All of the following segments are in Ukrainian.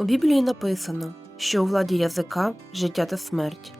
У Біблії написано, що у владі язика життя та смерть.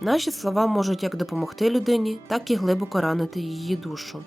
Наші слова можуть як допомогти людині, так і глибоко ранити її душу.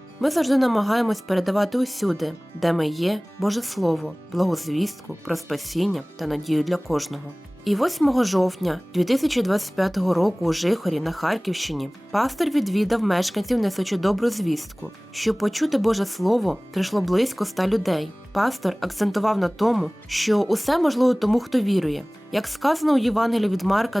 Ми завжди намагаємось передавати усюди, де ми є, Боже Слово, благозвістку про спасіння та надію для кожного. І 8 жовтня 2025 року у Жихорі на Харківщині пастор відвідав мешканців, несучи добру звістку. Щоб почути Боже Слово, прийшло близько ста людей. Пастор акцентував на тому, що усе можливо тому, хто вірує, як сказано у Євангелії від Марка,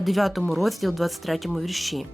9 розділ, 23 вірші.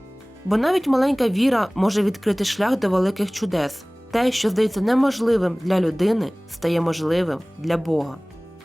Бо навіть маленька віра може відкрити шлях до великих чудес. Те, що здається неможливим для людини, стає можливим для Бога.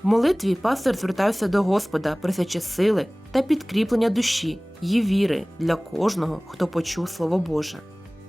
В молитві пастор звертався до Господа, просячи сили та підкріплення душі її віри для кожного, хто почув Слово Боже.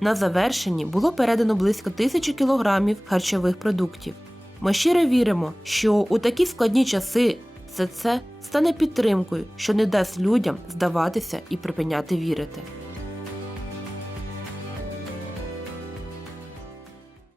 На завершенні було передано близько тисячі кілограмів харчових продуктів. Ми щиро віримо, що у такі складні часи все це стане підтримкою, що не дасть людям здаватися і припиняти вірити.